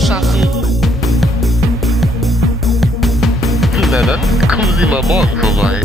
erschaffen. Na dann, kommen Sie mal morgen vorbei.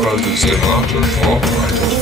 Asphalt ist der harte Vorbereitung.